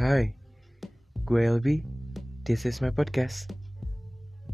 Hai, gue LB. This is my podcast.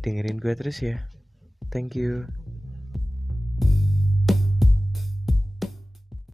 Dengerin gue terus ya. Thank you.